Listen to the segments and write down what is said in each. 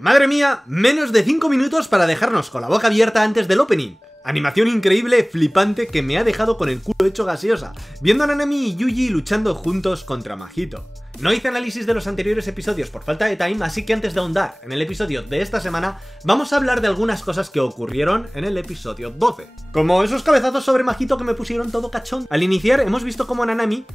Madre mía, menos de 5 minutos para dejarnos con la boca abierta antes del opening. Animación increíble, flipante, que me ha dejado con el culo hecho gaseosa, viendo a Nanami y Yuji luchando juntos contra Majito. No hice análisis de los anteriores episodios por falta de time, así que antes de ahondar en el episodio de esta semana, vamos a hablar de algunas cosas que ocurrieron en el episodio 12. Como esos cabezazos sobre Majito que me pusieron todo cachón. Al iniciar, hemos visto cómo Nanami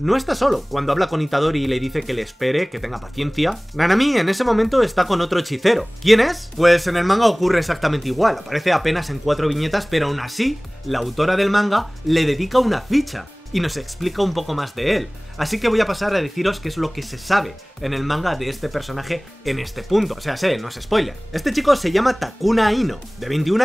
no está solo cuando habla con Itadori y le dice que le espere, que tenga paciencia. Nanami en ese momento está con otro hechicero. ¿Quién es? Pues en el manga ocurre exactamente igual, aparece apenas en cuatro viñetas, pero aún así, la autora del manga le dedica una ficha y nos explica un poco más de él. Así que voy a pasar a deciros qué es lo que se sabe en el manga de este personaje en este punto. O sea, sé, no es spoiler. Este chico se llama Takuna Ino, de 21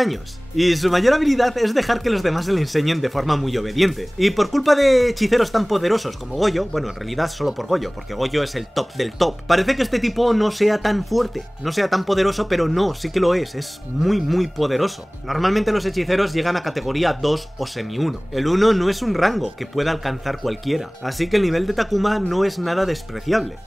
años, y su mayor habilidad es dejar que los demás le enseñen de forma muy obediente. Y por culpa de hechiceros tan poderosos como Goyo, bueno, en realidad solo por Goyo, porque Goyo es el top del top, parece que este tipo no sea tan fuerte, no sea tan poderoso, pero no, sí que lo es, es muy muy poderoso. Normalmente los hechiceros llegan a categoría 2 o semi 1. El 1 no es un rango que pueda alcanzar cualquiera, así que el nivel de Takuma no es nada despreciable.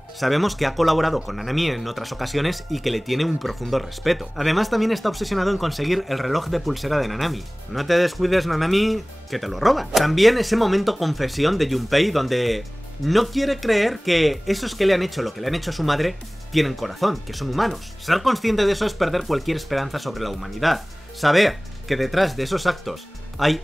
Sabemos que ha colaborado con Nanami en otras ocasiones y que le tiene un profundo respeto. Además también está obsesionado en conseguir el reloj de pulsera de Nanami. No te descuides Nanami, que te lo roban. También ese momento confesión de Junpei donde no quiere creer que esos que le han hecho lo que le han hecho a su madre tienen corazón, que son humanos. Ser consciente de eso es perder cualquier esperanza sobre la humanidad. Saber que detrás de esos actos hay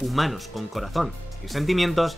humanos con corazón y sentimientos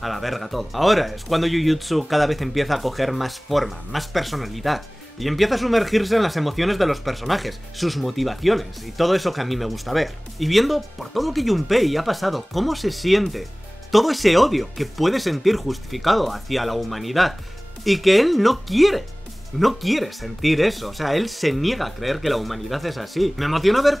a la verga todo. Ahora es cuando Jujutsu cada vez empieza a coger más forma, más personalidad. Y empieza a sumergirse en las emociones de los personajes, sus motivaciones y todo eso que a mí me gusta ver. Y viendo por todo lo que Junpei ha pasado, cómo se siente, todo ese odio que puede sentir justificado hacia la humanidad y que él no quiere no quiere sentir eso, o sea, él se niega a creer que la humanidad es así. Me emociona ver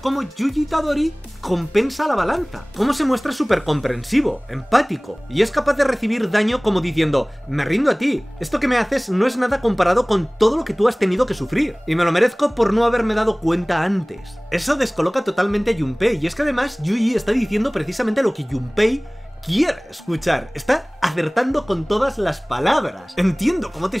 cómo Yuji Tadori compensa la balanza, cómo se muestra súper comprensivo, empático, y es capaz de recibir daño como diciendo, me rindo a ti, esto que me haces no es nada comparado con todo lo que tú has tenido que sufrir, y me lo merezco por no haberme dado cuenta antes. Eso descoloca totalmente a Junpei, y es que además Yuji está diciendo precisamente lo que Junpei quiere escuchar. Está acertando con todas las palabras. Entiendo cómo te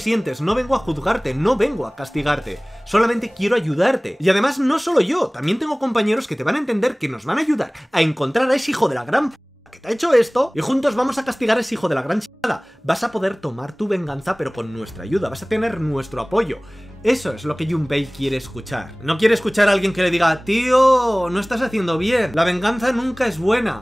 sientes, no vengo a juzgarte, no vengo a castigarte. Solamente quiero ayudarte. Y además no solo yo, también tengo compañeros que te van a entender que nos van a ayudar a encontrar a ese hijo de la gran que te ha hecho esto y juntos vamos a castigar a ese hijo de la gran chingada. Vas a poder tomar tu venganza pero con nuestra ayuda, vas a tener nuestro apoyo. Eso es lo que Junpei quiere escuchar. No quiere escuchar a alguien que le diga, tío, no estás haciendo bien, la venganza nunca es buena,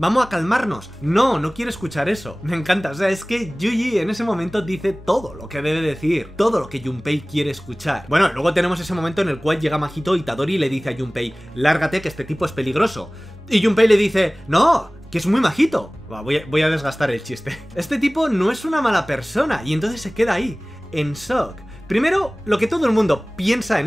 vamos a calmarnos. No, no quiere escuchar eso. Me encanta, o sea, es que Yuji en ese momento dice todo lo que debe decir, todo lo que Junpei quiere escuchar. Bueno, luego tenemos ese momento en el cual llega Majito y Tadori le dice a Junpei, lárgate que este tipo es peligroso. Y Junpei le dice, no, que es muy majito. voy, a, desgastar el chiste. Este tipo no es una mala persona y entonces se queda ahí, en shock. Primero, lo que todo el mundo piensa en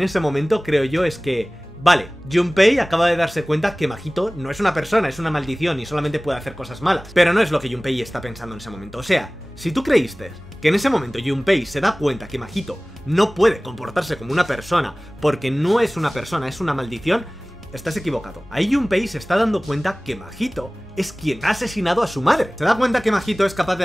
ese momento, creo yo, es que Vale, Junpei acaba de darse cuenta que Majito no es una persona, es una maldición y solamente puede hacer cosas malas. Pero no es lo que Junpei está pensando en ese momento. O sea, si tú creíste que en ese momento Junpei se da cuenta que Majito no puede comportarse como una persona porque no es una persona, es una maldición, estás equivocado. Ahí Junpei se está dando cuenta que Majito es quien ha asesinado a su madre. Se da cuenta que Majito es capaz de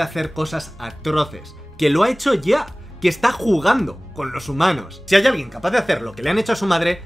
hacer cosas atroces, que lo ha hecho ya, que está jugando con los humanos. Si hay alguien capaz de hacer lo que le han hecho a su madre,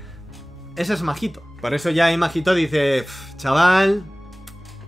ese es Majito. Por eso ya ahí Majito dice, chaval,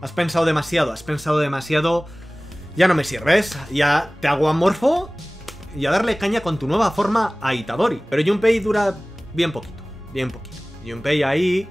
has pensado demasiado, has pensado demasiado, ya no me sirves, ya te hago amorfo y a darle caña con tu nueva forma a Itadori. Pero Junpei dura bien poquito, bien poquito. Junpei ahí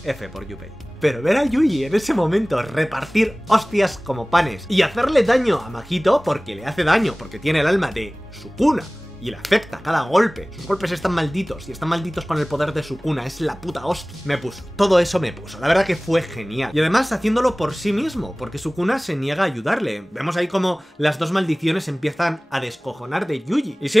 F por Yupei. Pero ver a Yui en ese momento repartir hostias como panes y hacerle daño a Majito porque le hace daño, porque tiene el alma de su cuna y le afecta cada golpe. Sus golpes están malditos y están malditos con el poder de su cuna. Es la puta hostia. Me puso. Todo eso me puso. La verdad que fue genial. Y además haciéndolo por sí mismo, porque su cuna se niega a ayudarle. Vemos ahí como las dos maldiciones empiezan a descojonar de Yuji. Y sí,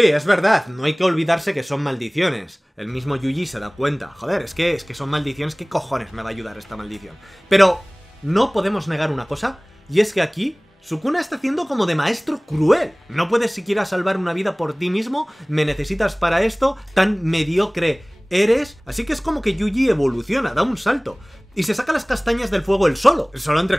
es verdad, no hay que olvidarse que son maldiciones. El mismo Yuji se da cuenta. Joder, es que, es que son maldiciones. ¿Qué cojones me va a ayudar esta maldición? Pero no podemos negar una cosa, y es que aquí Sukuna está haciendo como de maestro cruel. No puedes siquiera salvar una vida por ti mismo, me necesitas para esto, tan mediocre eres. Así que es como que Yuji evoluciona, da un salto. Y se saca las castañas del fuego el solo. Solo entre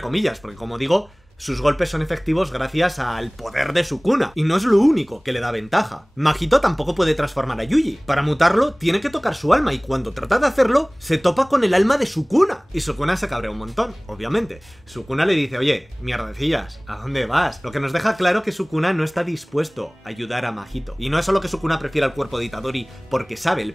comillas, porque como digo, sus golpes son efectivos gracias al poder de Sukuna, y no es lo único que le da ventaja. Majito tampoco puede transformar a Yuji. Para mutarlo, tiene que tocar su alma, y cuando trata de hacerlo, se topa con el alma de Sukuna. Y Sukuna se cabrea un montón, obviamente. Sukuna le dice, oye, mierdecillas, ¿a dónde vas? Lo que nos deja claro que Sukuna no está dispuesto a ayudar a Majito. Y no es solo que Sukuna prefiera el cuerpo de Itadori porque sabe el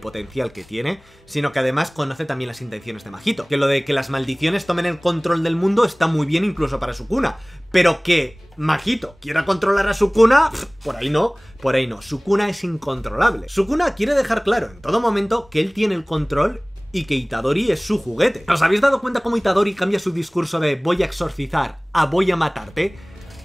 potencial que tiene, sino que además conoce también las intenciones de Majito. Que lo de que las maldiciones tomen el control del mundo está muy bien incluso para Sukuna, pero que Majito quiera controlar a Sukuna, por ahí no, por ahí no. Sukuna es incontrolable. Sukuna quiere dejar claro en todo momento que él tiene el control y que Itadori es su juguete. ¿Os habéis dado cuenta cómo Itadori cambia su discurso de voy a exorcizar a voy a matarte?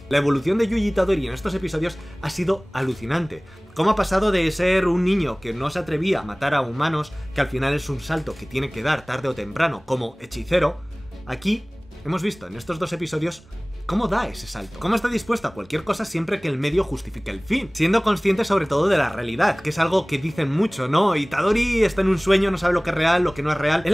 La evolución de Yuji Itadori en estos episodios ha sido alucinante. Cómo ha pasado de ser un niño que no se atrevía a matar a humanos, que al final es un salto que tiene que dar tarde o temprano como hechicero, aquí hemos visto en estos dos episodios ¿Cómo da ese salto? ¿Cómo está dispuesto a cualquier cosa siempre que el medio justifique el fin? Siendo consciente sobre todo de la realidad, que es algo que dicen mucho, ¿no? Itadori está en un sueño, no sabe lo que es real, lo que no es real. Él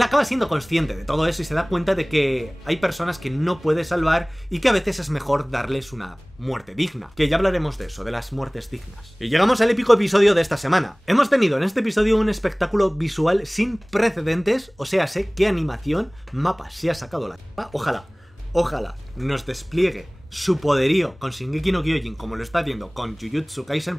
acaba siendo consciente de todo eso y se da cuenta de que hay personas que no puede salvar y que a veces es mejor darles una muerte digna. Que ya hablaremos de eso, de las muertes dignas. Y llegamos al épico episodio de esta semana. Hemos tenido en este episodio un espectáculo visual sin precedentes, o sea, sé qué animación, mapa, se ha sacado la... Ojalá ojalá nos despliegue su poderío con Shingeki no Kyojin como lo está haciendo con Jujutsu Kaisen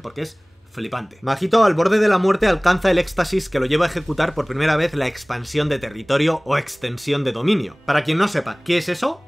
porque es flipante. Majito al borde de la muerte alcanza el éxtasis que lo lleva a ejecutar por primera vez la expansión de territorio o extensión de dominio. Para quien no sepa qué es eso,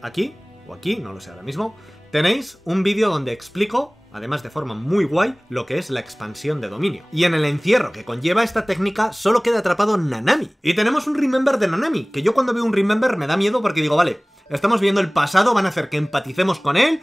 aquí o aquí, no lo sé ahora mismo, tenéis un vídeo donde explico además de forma muy guay, lo que es la expansión de dominio. Y en el encierro que conlleva esta técnica solo queda atrapado Nanami. Y tenemos un Remember de Nanami, que yo cuando veo un Remember me da miedo porque digo, vale, Estamos viendo el pasado, van a hacer que empaticemos con él.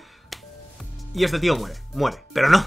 Y este tío muere, muere. Pero no,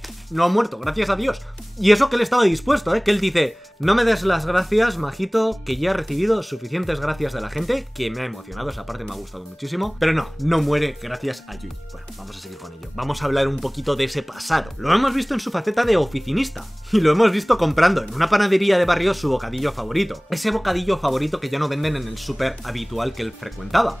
no ha muerto, gracias a Dios. Y eso que él estaba dispuesto, ¿eh? Que él dice, no me des las gracias, majito, que ya he recibido suficientes gracias de la gente, que me ha emocionado, esa parte me ha gustado muchísimo. Pero no, no muere gracias a Yuji. Bueno, vamos a seguir con ello. Vamos a hablar un poquito de ese pasado. Lo hemos visto en su faceta de oficinista. Y lo hemos visto comprando en una panadería de barrio su bocadillo favorito. Ese bocadillo favorito que ya no venden en el súper habitual que él frecuentaba.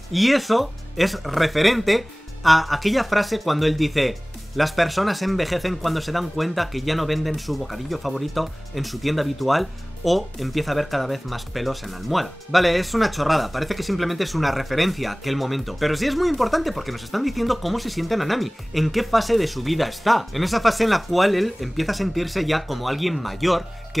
Y eso es referente a aquella frase cuando él dice las personas envejecen cuando se dan cuenta que ya no venden su bocadillo favorito en su tienda habitual o empieza a haber cada vez más pelos en la almohada. Vale, es una chorrada, parece que simplemente es una referencia a aquel momento, pero sí es muy importante porque nos están diciendo cómo se siente Nanami, en qué fase de su vida está, en esa fase en la cual él empieza a sentirse ya como alguien mayor que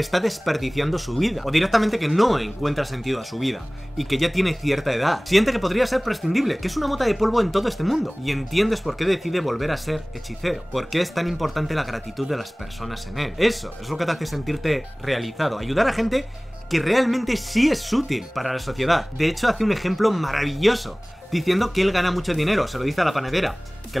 está desperdiciando su vida, o directamente que no encuentra sentido a su vida, y que ya tiene cierta edad. Siente que podría ser prescindible, que es una mota de polvo en todo este mundo, y entiendes por qué decide volver a ser hechicero, por qué es tan importante la gratitud de las personas en él. Eso es lo que te hace sentirte realizado, ayudar a gente que realmente sí es útil para la sociedad. De hecho, hace un ejemplo maravilloso diciendo que él gana mucho dinero, se lo dice a la panadera. Que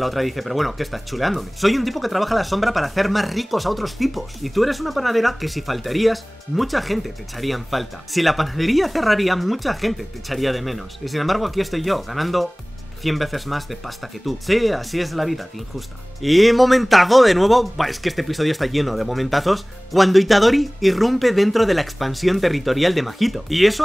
la otra dice, pero bueno, ¿qué estás chuleándome? Soy un tipo que trabaja a la sombra para hacer más ricos a otros tipos. Y tú eres una panadera que si faltarías, mucha gente te echaría en falta. Si la panadería cerraría, mucha gente te echaría de menos. Y sin embargo, aquí estoy yo, ganando 100 veces más de pasta que tú. Sí, así es la vida, injusta. Y momentazo de nuevo, es que este episodio está lleno de momentazos, cuando Itadori irrumpe dentro de la expansión territorial de Majito. Y eso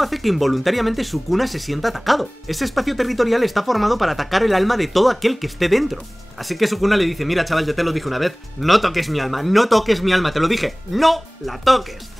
hace que involuntariamente Sukuna se sienta atacado. Ese espacio territorial está formado para atacar el alma de todo aquel que esté dentro. Así que Sukuna le dice, mira chaval, ya te lo dije una vez, no toques mi alma, no toques mi alma, te lo dije, no la toques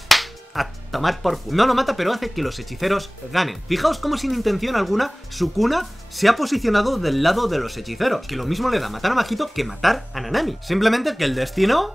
tomar por culo. No lo mata, pero hace que los hechiceros ganen. Fijaos cómo sin intención alguna, Sukuna se ha posicionado del lado de los hechiceros. Que lo mismo le da matar a Majito que matar a Nanami. Simplemente que el destino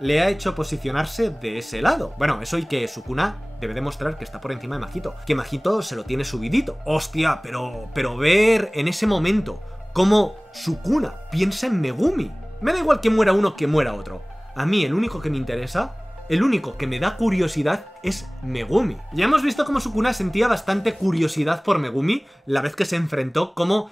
le ha hecho posicionarse de ese lado. Bueno, eso y que Sukuna debe demostrar que está por encima de Majito. Que Majito se lo tiene subidito. Hostia, pero, pero ver en ese momento cómo Sukuna piensa en Megumi. Me da igual que muera uno que muera otro. A mí el único que me interesa el único que me da curiosidad es Megumi. Ya hemos visto cómo Sukuna sentía bastante curiosidad por Megumi la vez que se enfrentó, cómo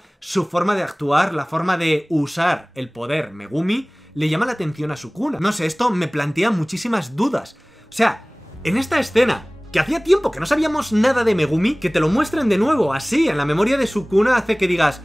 su forma de actuar, la forma de usar el poder Megumi, le llama la atención a Sukuna. No sé, esto me plantea muchísimas dudas. O sea, en esta escena, que hacía tiempo que no sabíamos nada de Megumi, que te lo muestren de nuevo así en la memoria de Sukuna hace que digas,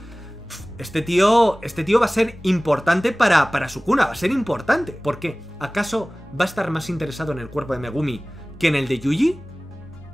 este tío, este tío va a ser importante para, para Sukuna, va a ser importante. ¿Por qué? ¿Acaso va a estar más interesado en el cuerpo de Megumi que en el de Yuji?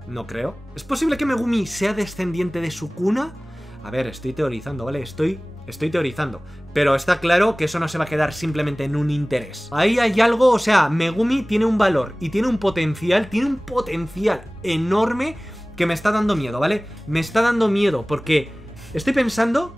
No creo. ¿Es posible que Megumi sea descendiente de Sukuna? A ver, estoy teorizando, ¿vale? Estoy estoy teorizando. Pero está claro que eso no se va a quedar simplemente en un interés. Ahí hay algo, o sea, Megumi tiene un valor y tiene un potencial, tiene un potencial enorme que me está dando miedo, ¿vale? Me está dando miedo porque estoy pensando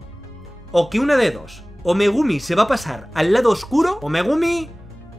o que una de dos, o Megumi se va a pasar al lado oscuro, o Megumi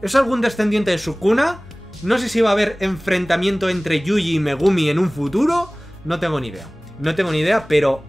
es algún descendiente de su cuna, no sé si va a haber enfrentamiento entre Yuji y Megumi en un futuro, no tengo ni idea. No tengo ni idea, pero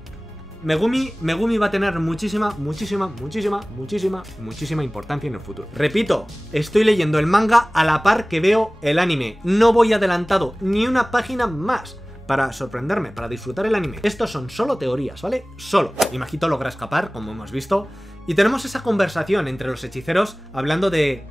Megumi, Megumi va a tener muchísima, muchísima, muchísima, muchísima, muchísima importancia en el futuro. Repito, estoy leyendo el manga a la par que veo el anime. No voy adelantado ni una página más para sorprenderme, para disfrutar el anime. Estos son solo teorías, ¿vale? Solo. Y Majito logra escapar, como hemos visto. Y tenemos esa conversación entre los hechiceros hablando de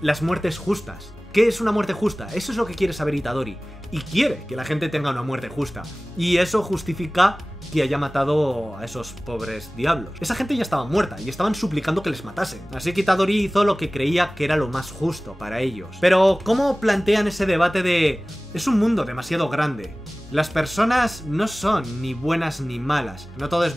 las muertes justas. ¿Qué es una muerte justa? Eso es lo que quiere saber Itadori. Y quiere que la gente tenga una muerte justa. Y eso justifica que haya matado a esos pobres diablos. Esa gente ya estaba muerta y estaban suplicando que les matasen. Así que Itadori hizo lo que creía que era lo más justo para ellos. Pero, ¿cómo plantean ese debate de... Es un mundo demasiado grande. Las personas no son ni buenas ni malas. No todo es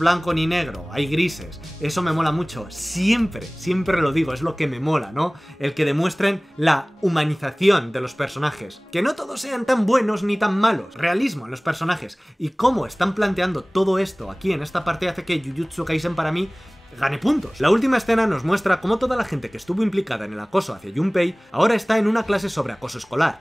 blanco ni negro, hay grises. Eso me mola mucho. Siempre, siempre lo digo, es lo que me mola, ¿no? El que demuestren la humanización de los personajes. Que no todos sean tan buenos ni tan malos. Realismo en los personajes. Y cómo están planteando todo esto aquí en esta parte hace que Jujutsu Kaisen para mí gane puntos. La última escena nos muestra cómo toda la gente que estuvo implicada en el acoso hacia Junpei ahora está en una clase sobre acoso escolar,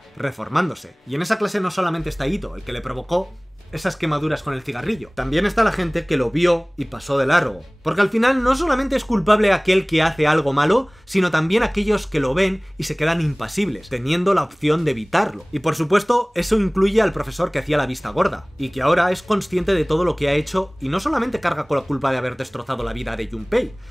reformándose. Y en esa clase no solamente está Ito, el que le provocó esas quemaduras con el cigarrillo. También está la gente que lo vio y pasó de largo. Porque al final no solamente es culpable aquel que hace algo malo, sino también aquellos que lo ven y se quedan impasibles, teniendo la opción de evitarlo. Y por supuesto, eso incluye al profesor que hacía la vista gorda, y que ahora es consciente de todo lo que ha hecho y no solamente carga con la culpa de haber destrozado la vida de Junpei,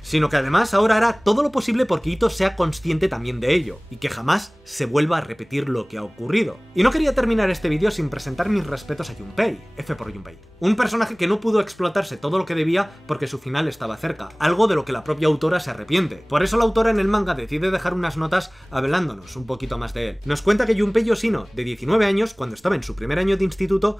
sino que además ahora hará todo lo posible porque Ito sea consciente también de ello, y que jamás se vuelva a repetir lo que ha ocurrido. Y no quería terminar este vídeo sin presentar mis respetos a Junpei, F por Junpei. Un personaje que no pudo explotarse todo lo que debía porque su final estaba cerca, algo de lo que la propia autora se arrepiente. Por eso la autora en el manga decide dejar unas notas hablándonos un poquito más de él. Nos cuenta que Junpei Yoshino, de 19 años, cuando estaba en su primer año de instituto,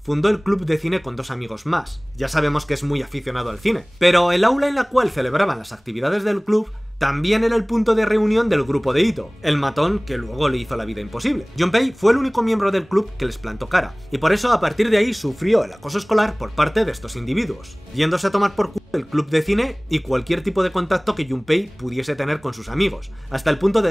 fundó el club de cine con dos amigos más. Ya sabemos que es muy aficionado al cine. Pero el aula en la cual celebraban las actividades del club también era el punto de reunión del grupo de Ito, el matón que luego le hizo la vida imposible. Junpei fue el único miembro del club que les plantó cara, y por eso a partir de ahí sufrió el acoso escolar por parte de estos individuos, yéndose a tomar por culo el club de cine y cualquier tipo de contacto que Junpei pudiese tener con sus amigos, hasta el punto de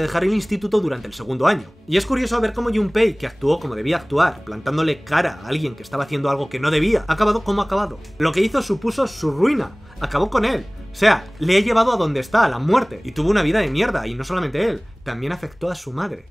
dejar el instituto durante el segundo año. Y es curioso ver cómo Junpei, que actuó como debía actuar, plantándole cara a alguien que estaba haciendo algo que no debía, ha acabado como ha acabado. Lo que hizo supuso su ruina, acabó con él, o sea, le he llevado a donde está, a la muerte. Y tuvo una vida de mierda. Y no solamente él, también afectó a su madre.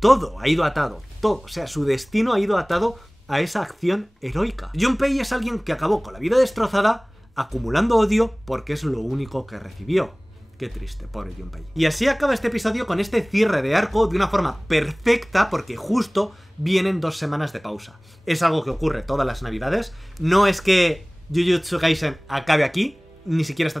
Todo ha ido atado. Todo. O sea, su destino ha ido atado a esa acción heroica. Junpei es alguien que acabó con la vida destrozada, acumulando odio, porque es lo único que recibió. Qué triste, pobre Junpei. Y así acaba este episodio con este cierre de arco de una forma perfecta, porque justo vienen dos semanas de pausa. Es algo que ocurre todas las navidades. No es que Jujutsu Kaisen acabe aquí, ni siquiera esta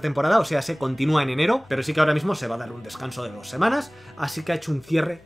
temporada, o sea, se continúa en enero, pero sí que ahora mismo se va a dar un descanso de dos semanas, así que ha hecho un cierre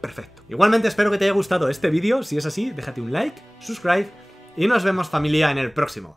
perfecto. Igualmente espero que te haya gustado este vídeo, si es así, déjate un like, subscribe y nos vemos familia en el próximo.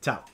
Chao.